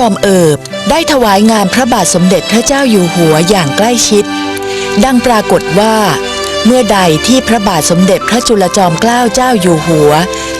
จอมเอิบได้ถวายงานพระบาทสมเด็จพระเจ้าอยู่หัวอย่างใกล้ชิด ดังปรากฏว่า เมื่อใดที่พระบาทสมเด็จพระจุลจอมเกล้าเจ้าอยู่หัว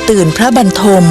ตื่นพระบรรทม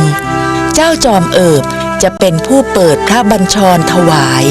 เจ้าจอมเอิบจะเป็นผู้เปิดพระบัญชรถวาย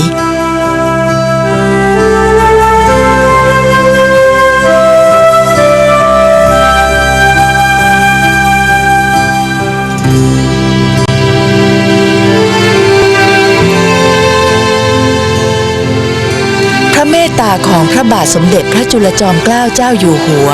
ตาของพระบาทสมเด็จพระจุลจอมเกล้าเจ้าอยู่หัว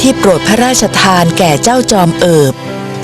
ที่โปรดพระราชทานแก่เจ้าจอมเอิบ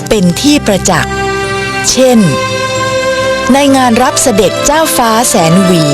เป็นที่ประจักษ์ เช่น ในงานรับเสด็จเจ้าฟ้าแสนหวี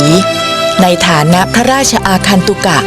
ในฐานะพระราชอาคันตุกะ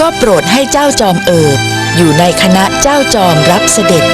ก็โปรดให้เจ้าจอมเอิบ อยู่ในคณะเจ้าจอมรับเสด็จ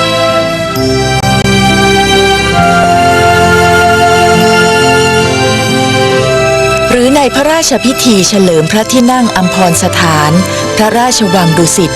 พระราชพิธีเฉลิมพระที่นั่งอัมพรสถาน พระราชวังดุสิต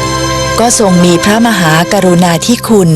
ก็ทรงมีพระมหากรุณาธิคุณ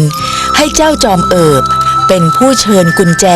ให้เจ้าจอมเอิบ เป็นผู้เชิญกุญแจ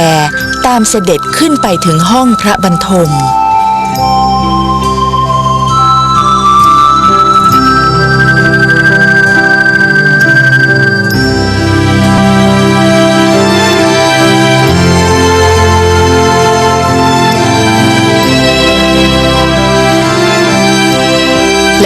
ตามเสด็จขึ้นไปถึงห้องพระบรรทม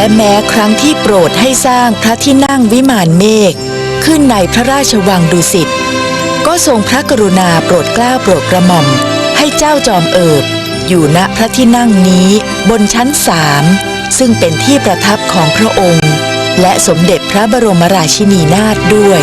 และแม้ครั้งที่โปรดให้สร้างพระที่นั่งวิมานเมฆขึ้นในพระราชวังดุสิตก็ทรงพระกรุณาโปรดกล้าโปรดกระหม่อม ให้เจ้าจอมเอิบ อยู่ณพระที่นั่งนี้บนชั้นสามซึ่งเป็นที่ประทับของพระองค์ และสมเด็จพระบรมราชินีนาถด้วย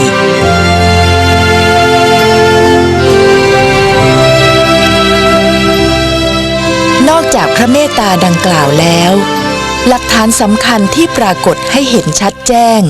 นอกจากพระเมตตาดังกล่าวแล้ว หลักฐานสำคัญที่ปรากฏให้เห็นชัดแจ้ง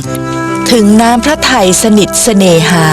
ถึงน้ำพระทัยสนิทเสน่หา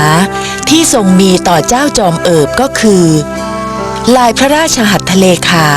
ที่ทรงมีต่อเจ้าจอมเอิบก็คือ ลายพระราชหัตถเลขา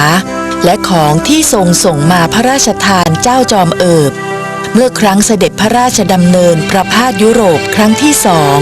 และของที่ทรงส่งมาพระราชทานเจ้าจอมเอิบ เมื่อครั้งเสด็จพระราชดำเนินประพาสยุโรปครั้งที่สอง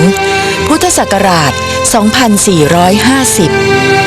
พุทธศักราช 2450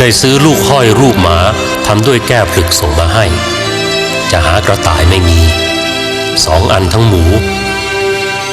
ได้ซื้อลูกห้อยรูปหมาทำด้วยแก้วผลึกส่งมาให้ จะหากระต่ายไม่มี สองอันทั้งหมู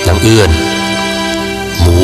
นางเอื้อน หมู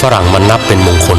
ฝรั่งมันนับเป็นมงคล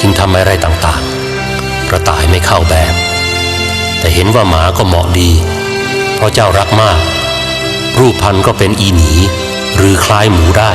จึงทำอะไรต่างๆ กระต่ายไม่เข้าแบบ แต่เห็นว่าหมาก็เหมาะดี เพราะเจ้ารักมาก รูปพันธุ์ก็เป็นอีหนีหรือคล้ายหมูได้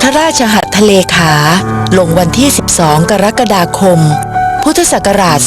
พระราชหัตถเลขา ลงวันที่ 12 กรกฎาคม พุทธศักราช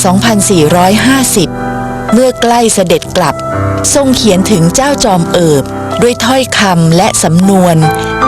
2450 เมื่อใกล้เสด็จกลับ ทรงเขียนถึงเจ้าจอมเอิบ ด้วยถ้อยคำและสำนวน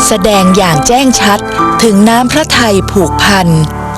แสดงอย่างแจ้งชัดถึงน้ำพระทัยผูกพัน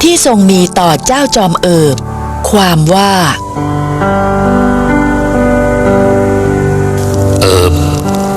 ที่ทรงมีต่อเจ้าจอมเอิบ ความว่า เอิบ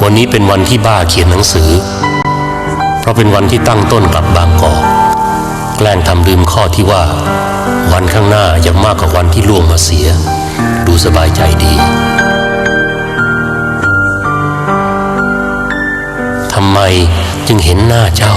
วันนี้เป็นวันที่บ้าเขียนหนังสือ เพราะเป็นวันที่ตั้งต้นกลับบางกอกแกล้งทำลืมข้อที่ว่า วันข้างหน้ายังมากกว่าวันที่ล่วงมาเสีย ดูสบายใจดี ทำไมจึงเห็นหน้าเจ้า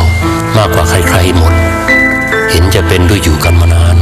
มากกว่าใครๆหมด เห็นจะเป็นด้วยอยู่กันมานาน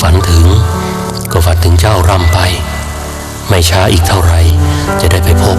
ฝันถึงก็ฝันถึงเจ้าร่ำไป ไม่ช้าอีกเท่าไหร่จะได้ไปพบ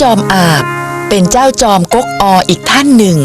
จอมอาบ เป็นเจ้าจอมก๊กออีกท่านหนึ่ง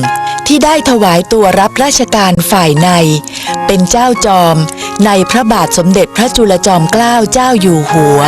ที่ได้ถวายตัวรับราชการฝ่ายใน เป็นเจ้าจอมในพระบาทสมเด็จพระจุลจอมเกล้าเจ้าอยู่หัว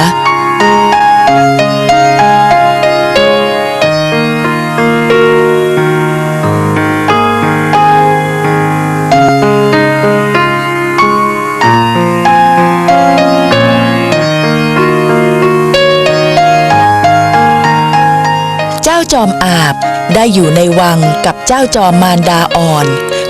เจ้าจอมอาบได้อยู่ในวังกับเจ้าจอมมารดาอ่อน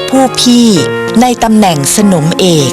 ผู้พี่ในตำแหน่งสนมเอก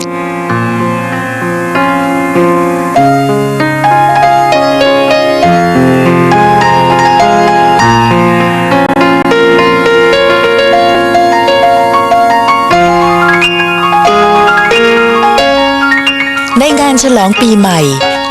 ในงานฉลองปีใหม่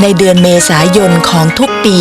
ในเดือนเมษายนของทุกปี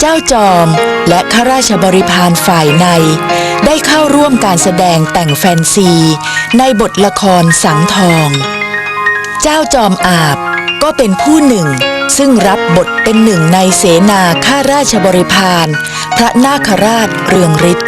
เจ้าจอม และข้าราชบริพารฝ่ายใน ได้เข้าร่วมการแสดงแต่งแฟนซี ในบทละครสังทอง เจ้าจอมอาบก็เป็นผู้หนึ่ง ซึ่งรับบทเป็นหนึ่งในเสนาข้าราชบริพารพระนาคราชเรืองฤทธิ์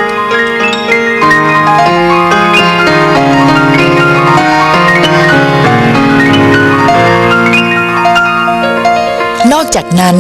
นอกจากนั้น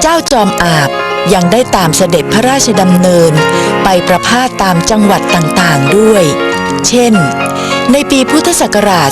เจ้าจอมอาบ ยังได้ตามเสด็จพระราชดำเนิน ไปประพาสตามจังหวัดต่างๆด้วย เช่น ในปีพุทธศักราช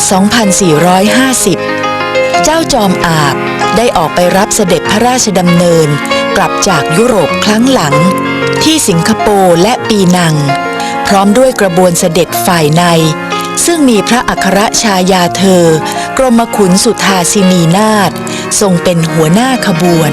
2450 เจ้าจอมอาบได้ออกไปรับเสด็จพระราชดำเนิน กลับจากยุโรปครั้งหลัง ที่สิงคโปร์และปีนัง พร้อมด้วยกระบวนเสด็จฝ่ายใน ซึ่งมีพระอัครชายาเธอ กรมขุนสุธาสินีนาถทรงเป็นหัวหน้าขบวน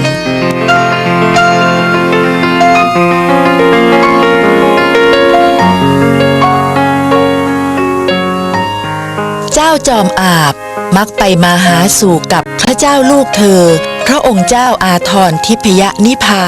จ้าจอมอาบ มักไปมาหาสู่กับพระเจ้าลูกเธอ พระองค์เจ้าอาทรทิพยนิพา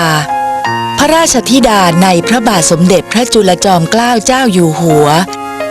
พระราชธิดาในพระบาทสมเด็จพระจุลจอมเกล้าเจ้าอยู่หัว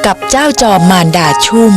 กับเจ้าจอมมารดาชุ่ม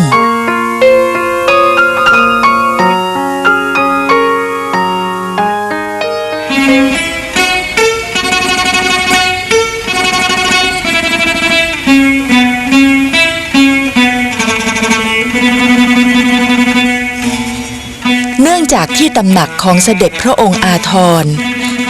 จากที่ตำหนักของเสด็จพระองค์อาทร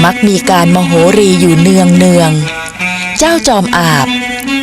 มักมีการมโหรีอยู่เนืองเนืองๆเจ้าจอมอาบ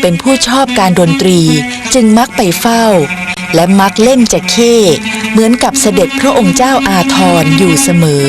เป็นผู้ชอบการดนตรีจึงมักไปเฝ้า และมักเล่นจะเข้เหมือนกับเสด็จพระองค์เจ้าอาทรอยู่เสมอ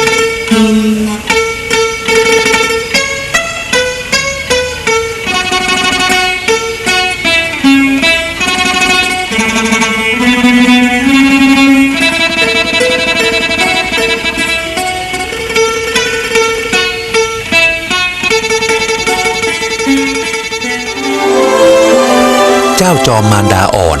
เจ้าจอมมารดาอ่อน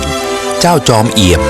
เจ้าจอมเอี่ยม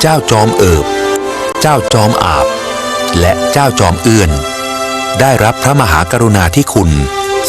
เจ้าจอมเอิบ เจ้าจอมอาบ และเจ้าจอมเอื้อน ได้รับพระมหากรุณาธิคุณ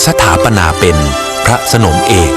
สถาปนาเป็นพระสนมเอก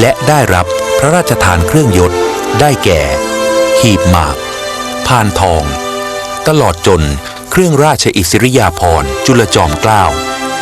และได้รับพระราชทานเครื่องยศ ได้แก่ หีบหมากพานทอง ตลอดจนเครื่องราชอิสริยาภรณ์จุลจอมเกล้า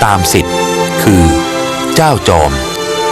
ตามสิทธิ์ คือ เจ้าจอม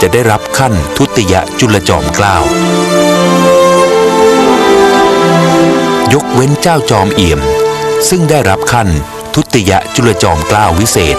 จะได้รับขั้นทุติยจุลจอมเกล้ายกเว้นเจ้าจอมเอี่ยม ซึ่งได้รับขั้นทุติยจุลจอมเกล้าวิเศษ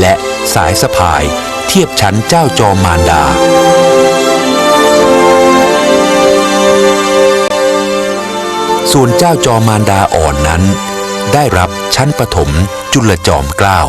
และสายสะพายเทียบชั้นเจ้าจอมมารดา ส่วนเจ้าจอมมารดาอ่อนนั้น ได้รับชั้นปฐมจุลจอมเกล้า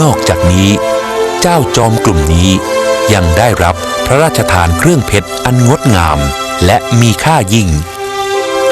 นอกจากนี้ เจ้าจอมกลุ่มนี้ยังได้รับพระราชทานเครื่องเพชรอันงดงาม และมีค่ายิ่ง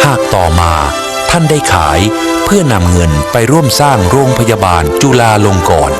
หากต่อมาท่านได้ขายเพื่อนำเงินไปร่วมสร้างโรงพยาบาลจุฬาลงกรณ์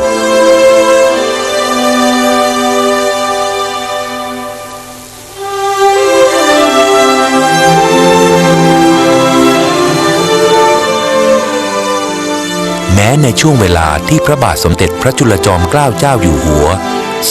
แม้ในช่วงเวลาที่พระบาทสมเด็จพระจุลจอมเกล้าเจ้าอยู่หัว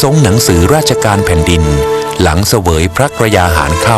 ทรงหนังสือราชการแผ่นดิน หลังเสวยพระกระยาหารค่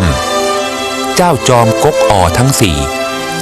ำเจ้าจอมกกอทั้งสี่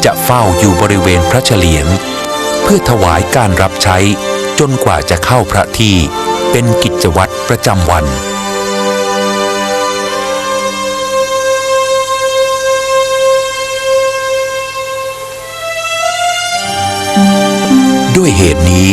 จะเฝ้าอยู่บริเวณพระเฉลียง เพื่อถวายการรับใช้จนกว่าจะเข้าพระที่เป็นกิจวัตรประจำวัน ด้วยเหตุนี้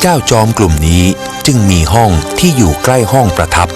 เจ้าจอมกลุ่มนี้จึงมีห้องที่อยู่ใกล้ห้องประทับ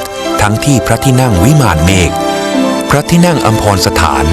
ทั้งที่พระที่นั่งวิมานเมฆพระที่นั่งอัมพรสถาน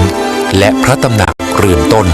และพระตำหนักเรือนต้น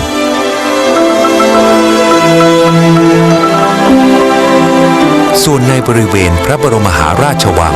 ส่วนในบริเวณพระบรมมหาราชวัง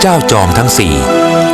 เจ้าจอมทั้งสี่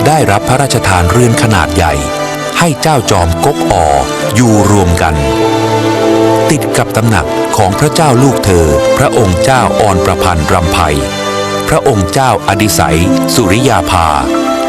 ได้รับพระราชทานเรือนขนาดใหญ่ ให้เจ้าจอมกกออยู่รวมกัน ติดกับตำหนักของพระเจ้าลูกเธอ พระองค์เจ้าออนประพันธ์รำไพพระองค์เจ้าอดิไสยสุริยาภา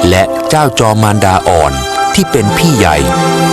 และเจ้าจอมมารดาอ่อนที่เป็นพี่ใหญ่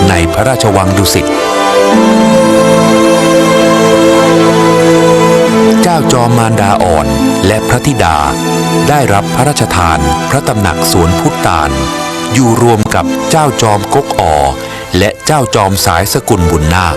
ในพระราชวังดุสิตเจ้าจอมมารดาอ่อนและพระธิดา ได้รับพระราชทานพระตำหนักสวนพุทธาน อยู่รวมกับเจ้าจอมกกอ่อและเจ้าจอมสายสกุลบุญนาค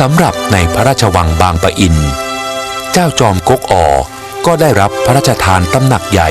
สำหรับในพระราชวังบางปะอิน เจ้าจอมกกอ่อก็ได้รับพระราชทานตำหนักใหญ่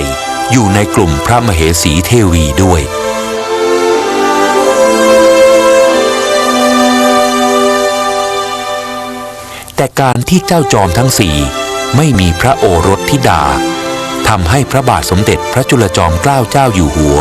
อยู่ในกลุ่มพระมเหสีเทวีด้วย แต่การที่เจ้าจอมทั้งสี่ไม่มีพระโอรสธิดาทำให้พระบาทสมเด็จพระจุลจอมเกล้าเจ้าอยู่หัว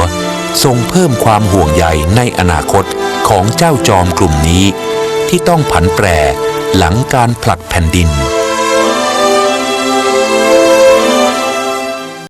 ทรงเพิ่มความห่วงใยในอนาคตของเจ้าจอมกลุ่มนี้ ที่ต้องผันแปรหลังการผลัดแผ่นดิน